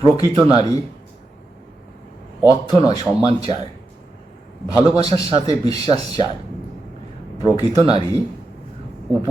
প্রকৃত নারী অর্থ নয়, সম্মান চায়। ভালোবাসার সাথে বিশ্বাস চায়। প্রকৃত নারী উপ,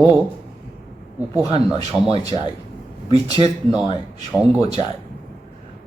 উপহার নয়, সময় চায়। বিচ্ছেদ নয়, সঙ্গ চায়।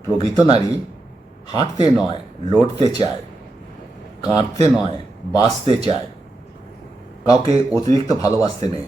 প্রকৃত নারী হাঁটতে নয়, লড়তে চায়। কাঁদতে নয়, বাঁচতে চায়। কাউকে অতিরিক্ত ভালোবাসতে নেই।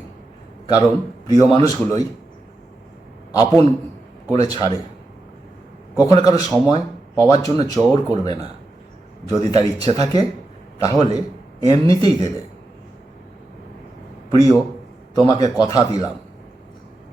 কারণ প্রিয় মানুষগুলোই আপন করে ছাড়ে। কখনো কারও সময় পাওয়ার জন্য জোর করবে না। যদি তার ইচ্ছে থাকে, তাহলে এমনিতেই দেবে। প্রিয়, তোমাকে কথা দিলাম।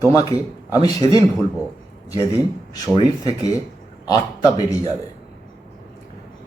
তোমাকে আমি সেদিন ভুলবো, যেদিন শরীর থেকে আত্মা বেরিয়ে যাবে।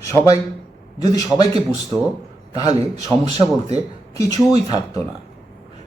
সবাই, যদি সবাইকে বুঝতো, তাহলে সমস্যা বলতে কিছুই থাকতো না।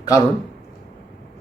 কারণ,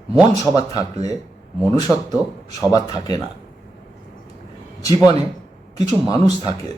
মন সবার থাকলে মনুষ্যত্ব সবার থাকে না। জীবনে কিছু মানুষ থাকে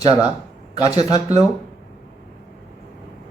যারা কাছে থাকলেও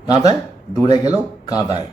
কাঁদায়, দূরে গেলেও কাঁদায়।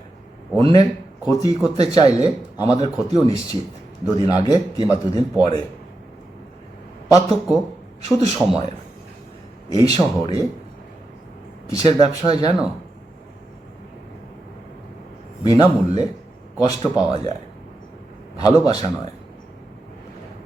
অন্যের ক্ষতি করতে চাইলে আমাদের ক্ষতিও নিশ্চিত, দুদিন আগে কিংবা দুদিন পরে। পার্থক্য শুধু সময়ের। এই শহরে কিসের ব্যবসা হয় জানো? বিনামূল্যে কষ্ট পাওয়া যায়। ভালোবাসা নয়।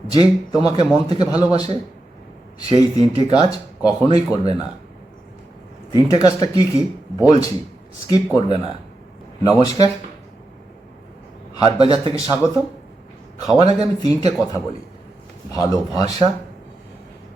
যে তোমাকে মন থেকে ভালোবাসে, সেই তিনটি কাজ কখনোই করবে না। তিনটে কাজটা কি কি বলছি, স্কিপ করবে না। নমস্কার। হাটবাজার থেকে স্বাগত খাওয়ার আগে আমি তিনটে কথা বলি। ভালোবাসা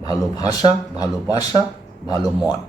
ভালোবাসা ভালোবাসা ভালো মন।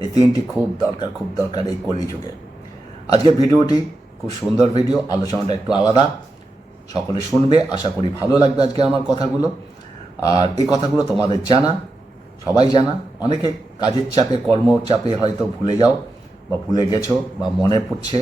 এই তিনটি খুব দরকার খুব দরকার এই কলিযুগে। আজকে ভিডিওটি খুব সুন্দর ভিডিও, আলোচনাটা একটু আলাদা। সকলে শুনবে, আশা করি ভালো লাগবে আজকে আমার কথাগুলো। আর এই কথাগুলো তোমাদের জানা, সবাই জানা। অনেকে কাজের চাপে কর্মর চাপে হয়তো ভুলে যাও বা ভুলে গেছো বা মনে পড়ছে।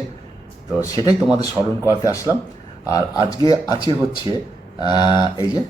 তো সেটাই তোমাদের স্মরণ করাতে আসলাম। আর আজকে আছে হচ্ছে এই যে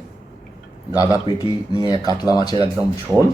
গাদা পেটি নিয়ে কাতলা মাছের একদম ঝোল।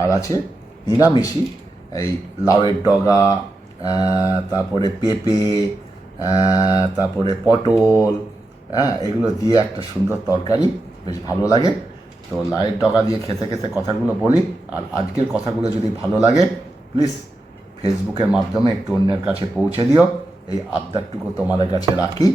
আর আছে নিরামিষি এই লাউয়ের ডগা তারপরে পেঁপে তারপরে পটল হ্যাঁ এগুলো দিয়ে একটা সুন্দর তরকারি, বেশ ভালো লাগে। তো লাউয়ের ডগা দিয়ে খেতে খেতে কথাগুলো বলি, আর আজকের কথাগুলো যদি ভালো লাগে প্লিজ ফেসবুকের মাধ্যমে একটু অন্যের কাছে পৌঁছে দিও। এই আবদারটুকু তোমাদের কাছে রাখি।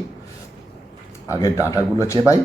আগে ডাটাগুলো চেবাই।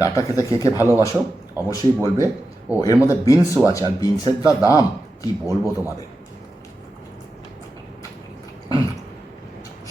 ডাটা খেতে কে কে ভালোবাসো, অবশ্যই বলবে। ও, এর মধ্যে বিনসও আছে, আর বিনসের যা দাম, কি বলব তোমাদের?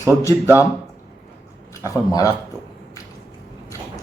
সবজির দাম এখন মারাত্মক হুম।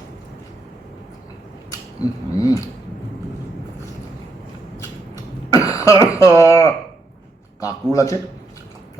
কাকরুল আছে।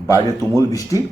বাইরে তুমুল বৃষ্টি।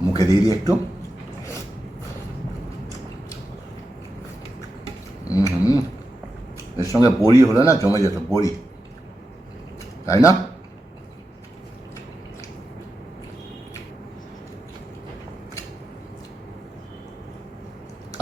মুখে দিয়ে দিই একটু। হুম এর সঙ্গে বড়ি হলে না জমে যেত, বড়ি। তাই না?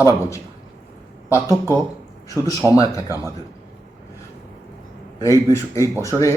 আবার বলছি, পার্থক্য শুধু সময় থাকে আমাদের। এই এই বছরে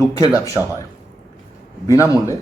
দুঃখের ব্যবসা হয়, বিনামূল্যে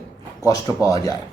কষ্ট পাওয়া যায়।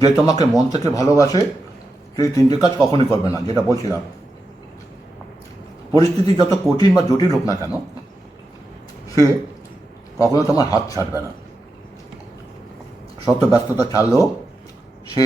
যে তোমাকে মন থেকে ভালোবাসে সেই তিনটে কাজ কখনই করবে না, যেটা বলছিলাম। পরিস্থিতি যত কঠিন বা জটিল হোক না কেন, সে কখনো তোমার হাত ছাড়বে না। শত ব্যস্ততা ছাড়লেও সে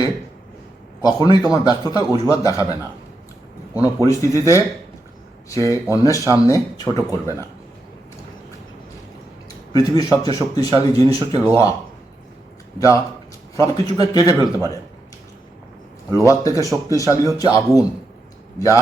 কখনোই তোমার ব্যস্ততার অজুহাত দেখাবে না। কোনো পরিস্থিতিতে সে অন্যের সামনে ছোট করবে না। পৃথিবীর সবচেয়ে শক্তিশালী জিনিস হচ্ছে লোহা, যা সব কিছুকে কেটে ফেলতে পারে। লোহার থেকে শক্তিশালী হচ্ছে আগুন, যা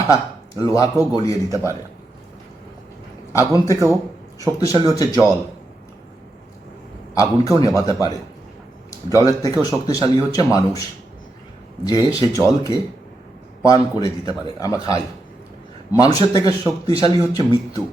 লোহাকেও গলিয়ে দিতে পারে। আগুন থেকেও শক্তিশালী হচ্ছে জল, আগুনকেও নেভাতে পারে। জলের থেকেও শক্তিশালী হচ্ছে মানুষ, যে সেই জলকে পান করে দিতে পারে, আমরা খাই। মানুষের থেকে শক্তিশালী হচ্ছে মৃত্যু,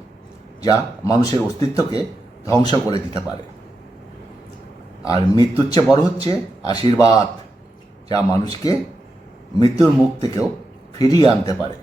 যা মানুষের অস্তিত্বকে ধ্বংস করে দিতে পারে। আর মৃত্যুর চেয়ে বড় হচ্ছে আশীর্বাদ, যা মানুষকে মৃত্যুর মুখ থেকেও ফিরিয়ে আনতে পারে।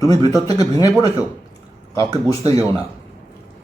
তুমি ভিতর থেকে ভেঙে পড়েছো, কাউকে বুঝতে যেও না।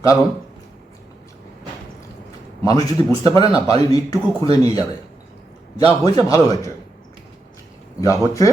কারণ মানুষ যদি বুঝতে পারে না, বাড়ির ইটটুকু খুলে নিয়ে যাবে। যা হয়েছে ভালো হয়েছে। যা হচ্ছে,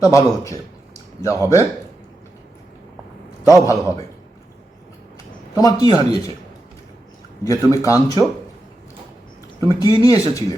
তা ভালো হচ্ছে। যা হবে, তাও ভালো হবে। তোমার কি হারিয়েছে? যে তুমি কাঁদছ? তুমি কি নিয়ে এসেছিলে?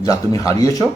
যা তুমি হারিয়েছো?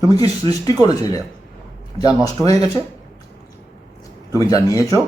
তুমি কি সৃষ্টি করেছিলে? যা নষ্ট হয়ে গেছে? তুমি যা নিয়েছো,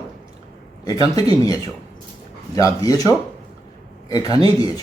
এখান থেকেই নিয়েছো। যা দিয়েছ এখানেই দিয়েছ।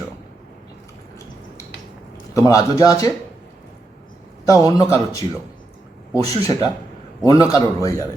তোমার আজও যা আছে, তা অন্য কারোর ছিল। পরশু সেটা অন্য কারোর হয়ে যাবে।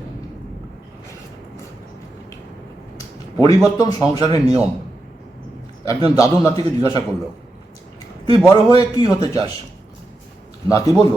পরিবর্তন সংসারের নিয়ম। একজন দাদু নাতিকে জিজ্ঞাসা করল, তুই বড় হয়ে কি হতে চাস? নাতি বলল,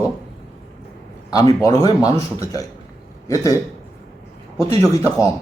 আমি বড় হয়ে মানুষ হতে চাই। এতে প্রতিযোগিতা কম।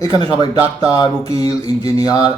এখানে সবাই ডাক্তার, উকিল, ইঞ্জিনিয়ার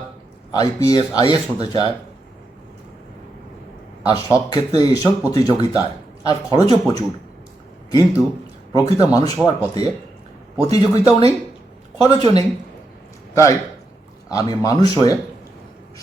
আইপিএস আইএস হতে চায়। আর সব ক্ষেত্রে এসব প্রতিযোগিতায়। আর খরচও প্রচুর। কিন্তু প্রকৃত মানুষ হওয়ার পথে প্রতিযোগিতাও নেই, খরচও নেই। তাই আমি মানুষ হয়ে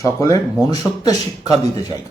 সকলের মনুষ্যত্বের শিক্ষা দিতে চাই।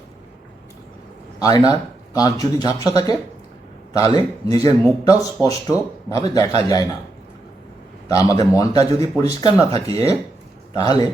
আয়নার কাঁচ যদি ঝাপসা থাকে, তাহলে নিজের মুখটাও স্পষ্টভাবে দেখা যায় না। তা আমাদের মনটা যদি পরিষ্কার না থাকে, তাহলে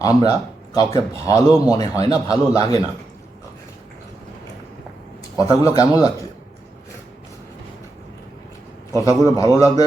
আমরা কাউকে ভালো মনে হয় না ভালো লাগে না। কথাগুলো কেমন লাগছে? কথাগুলো ভালো লাগলে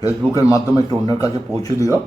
ফেসবুকের মাধ্যমে একটু অন্যের কাছে পৌঁছে দিও।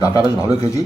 ডাটা বেশ ভালো খেয়েছি।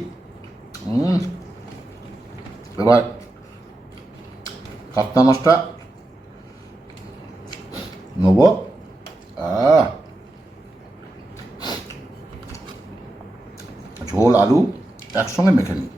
এবার কাতলা মাছটা নেব। আহ, ঝোল, আলু একসঙ্গে মেখে নিই।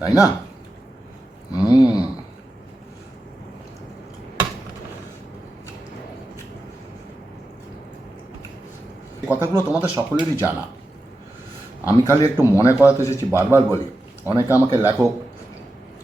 তাই না? হুম। কথাগুলো তোমাদের সকলেরই জানা। আমি খালি একটু মনে করাতে এসেছি বারবার বলি, অনেকে আমাকে লেখো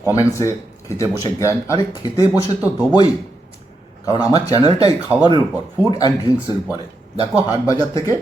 কমেন্টসে খেতে বসে জ্ঞান, আরে খেতে বসে তো দেবই, কারণ আমার চ্যানেলটাই খাবারের উপর ফুড অ্যান্ড ড্রিঙ্কসের উপরে। দেখো, হাট বাজার থেকে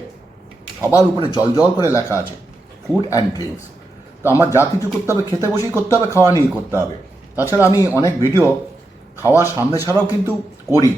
সবার উপরে জল জল করে লেখা আছে। ফুড অ্যান্ড ড্রিঙ্কস তো আমার যা কিছু করতে হবে, খেতে বসেই করতে হবে, খাওয়া নিয়েই করতে হবে। তাছাড়া আমি অনেক ভিডিও খাওয়ার সামনে ছাড়াও কিন্তু করি।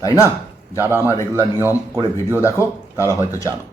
তাই না? যারা আমার রেগুলার নিয়ম করে ভিডিও দেখো, তারা হয়তো জানো।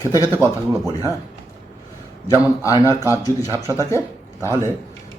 খেতে খেতে কথাগুলো বলি হ্যাঁ? যেমন আয়নার কাঁচ যদি ঝাপসা থাকে, তাহলে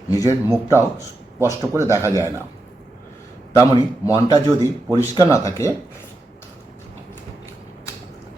নিজের মুখটাও স্পষ্ট করে দেখা যায় না। তেমনি মনটা যদি পরিষ্কার না থাকে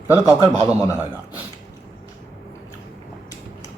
তাহলে কাউকে ভালো মনে হয় না।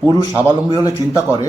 পুরুষ স্বাবলম্বী হলে চিন্তা করে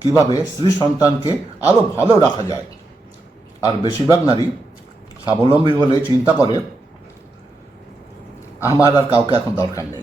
কীভাবে স্ত্রী সন্তানকে আরও ভালো রাখা যায়। আর বেশিরভাগ নারী স্বাবলম্বী হলে চিন্তা করে, আমার আর কাউকে এখন দরকার নেই।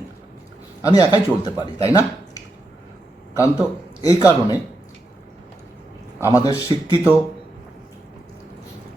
আমি একাই চলতে পারি, তাই না? কারণ তো এই কারণে আমাদের শিক্ষিত,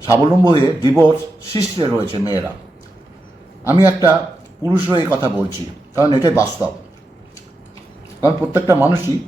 স্বাবলম্বী হয়ে ডিভোর্স শীর্ষে রয়েছে মেয়েরা। আমি একটা পুরুষ হয়ে এই কথা বলছি, কারণ এটাই বাস্তব। কারণ প্রত্যেকটা মানুষই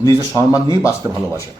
নিজের সম্মান নিয়েই বাঁচতে ভালোবাসে।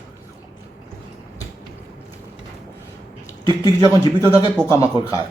টিকটিকি যখন জীবিত থাকে, পোকামাকড় খায়।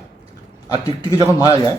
আর টিকটিকি যখন মারা যায়,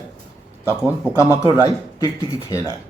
তখন পোকামাকড়রাই টিকটিকি খেয়ে নেয়।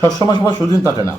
সবসময় সবার সুদিন থাকে না।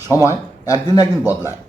সময় একদিন একদিন বদলায়।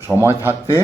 সময় থাকতে,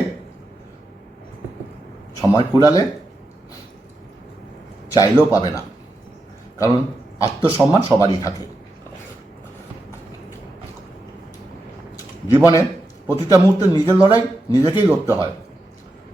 সময় কুড়ালে চাইলেও পাবে না। কারণ আত্মসম্মান সবারই থাকে। জীবনে প্রতিটা মুহূর্তে নিজের লড়াই নিজেকেই লড়তে হয়।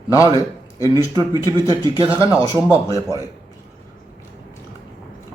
নাহলে এই নিষ্ঠুর পৃথিবীতে টিকে থাকা না অসম্ভব হয়ে পড়ে।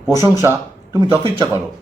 প্রশংসা তুমি যত ইচ্ছা করো,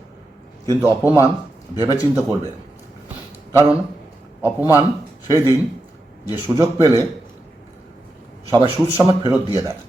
কিন্তু অপমান ভেবে ভেবেচিন্তে করবে। কারণ অপমান সেই দিন যে সুযোগ পেলে সবাই সুদ ফেরত দিয়ে দেয়।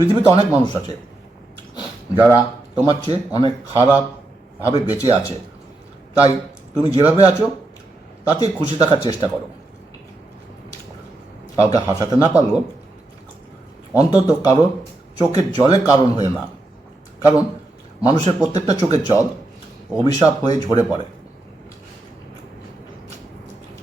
পৃথিবীতে অনেক মানুষ আছে যারা তোমার চেয়ে অনেক খারাপভাবে বেঁচে আছে। তাই তুমি যেভাবে আছো তাতে খুশি থাকার চেষ্টা করো। কাউকে হাসাতে না পারলেও অন্তত কারও চোখের জলের কারণ হয়ে না। কারণ মানুষের প্রত্যেকটা চোখের জল অভিশাপ হয়ে ঝরে পড়ে।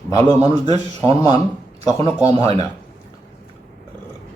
ভালো মানুষদের সম্মান কখনো কম হয় না।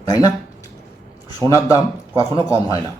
তাই না? সোনার দাম কখনো কম হয় না।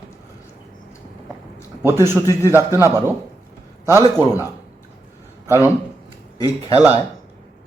প্রতিশ্রুতি যদি রাখতে না পারো, তাহলে করো না। কারণ এই খেলায়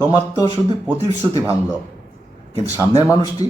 তোমার তো শুধু প্রতিশ্রুতি ভাঙল, কিন্তু সামনের মানুষটি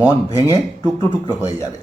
মন ভেঙে টুকরো টুকরো হয়ে যাবে।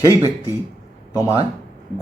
সেই ব্যক্তি তোমার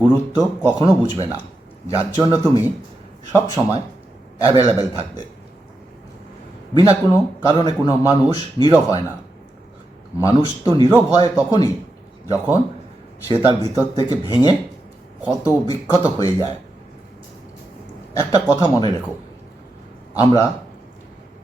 গুরুত্ব কখনো বুঝবে না, যার জন্য তুমি সব সময় অ্যাভেলেবেল থাকবে। বিনা কোনো কারণে কোনো মানুষ নীরব হয় না। মানুষ তো নীরব হয় তখনই, যখন সে তার ভিতর থেকে ভেঙে ক্ষত বিক্ষত হয়ে যায়। একটা কথা মনে রেখো, আমরা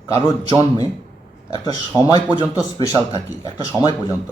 কারোর জন্মে একটা সময় পর্যন্ত স্পেশাল থাকি, একটা সময় পর্যন্ত।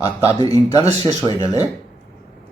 আর তাদের ইন্টারেস্ট শেষ হয়ে গেলে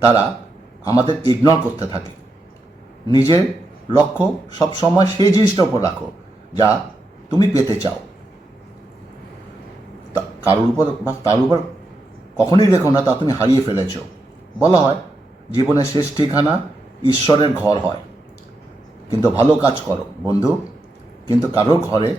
তারা আমাদের ইগনোর করতে থাকে। নিজের লক্ষ্য সবসময় সেই জিনিসটার উপর রাখো, যা তুমি পেতে চাও। কারোর উপর বা তার উপর কখনই রেখো না, তা তুমি হারিয়ে ফেলেছ। বলা হয়, জীবনের শেষ ঠিকানা ঈশ্বরের ঘর হয়। কিন্তু ভালো কাজ করো, বন্ধু। কিন্তু কারোর ঘরে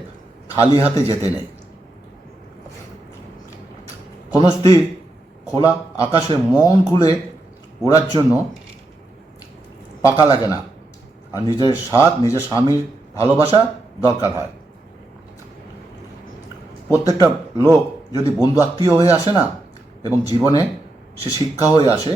খালি হাতে যেতে নেই। কোনো স্ত্রী খোলা আকাশে মন খুলে ওড়ার জন্য পাকা লাগে না। আর নিজের স্বাদ, নিজের স্বামীর ভালোবাসা দরকার হয়। প্রত্যেকটা লোক যদি বন্ধু আত্মীয় হয়ে আসে না, এবং জীবনে সে শিক্ষা হয়ে আসে,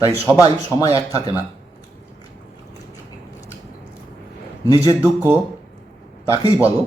তাই সবাই সময় এক থাকে না। নিজের দুঃখ তাকেই বলো,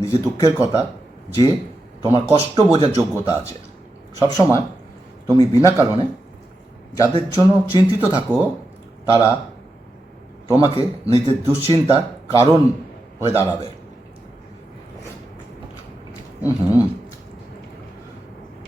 নিজের দুঃখের কথা, যে তোমার কষ্ট বোঝার যোগ্যতা আছে। সবসময় তুমি বিনা কারণে যাদের জন্য চিন্তিত থাকো, তারা তোমাকে নিজের দুশ্চিন্তার কারণ হয়ে দাঁড়াবে।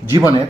জীবনের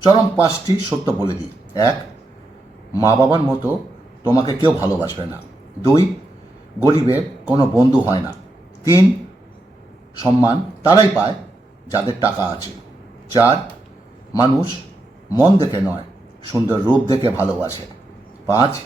চরম পাঁচটি সত্য বলে দিই। এক, মা বাবার মতো তোমাকে কেউ ভালোবাসবে না। দুই, গরিবের কোনো বন্ধু হয় না। তিন, সম্মান তারাই পায় যাদের টাকা আছে। চার, মানুষ মন দেখে নয়, সুন্দর রূপ দেখে ভালোবাসে। পাঁচ,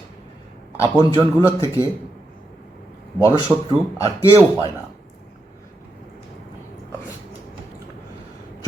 আপনজনগুলোর থেকে বড় শত্রু আর কেউ হয় না।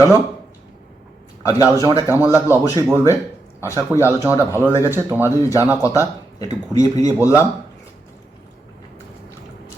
চলো, আজকে আলোচনাটা কেমন লাগল অবশ্যই বলবে। আশা করি আলোচনাটা ভালো লেগেছে তোমাদের জানা কথা, একটু ঘুরিয়ে ফিরিয়ে বললাম।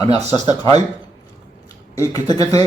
আমি আস্তে আস্তে খাই। এই খেতে খেতে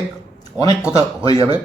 অনেক কথা হয়ে যাবে,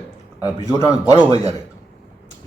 আর ভিডিওটা অনেক বড় হয়ে যাবে,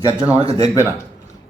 যার জন্য অনেকে দেখবে না।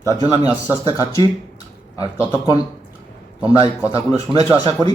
তার জন্য আমি আস্তে আস্তে খাচ্ছি, আর ততক্ষণ তোমরা এই কথাগুলো শুনেছো আশা করি।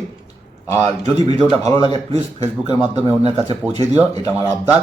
আর যদি ভিডিওটা ভালো লাগে প্লিজ ফেসবুকের মাধ্যমে অন্যের কাছে পৌঁছে দিও, এটা আমার আবদার।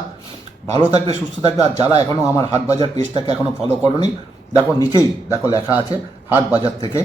ভালো থাকবে, সুস্থ থাকবে, আর যারা এখনও আমার হাট বাজার পেজটাকে এখনও ফলো করনি, দেখো নিচেই দেখো লেখা আছে, হাট বাজার থেকে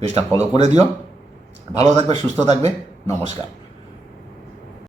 পেজটা ফলো করে দিও। ভালো থাকবে, সুস্থ থাকবে, নমস্কার।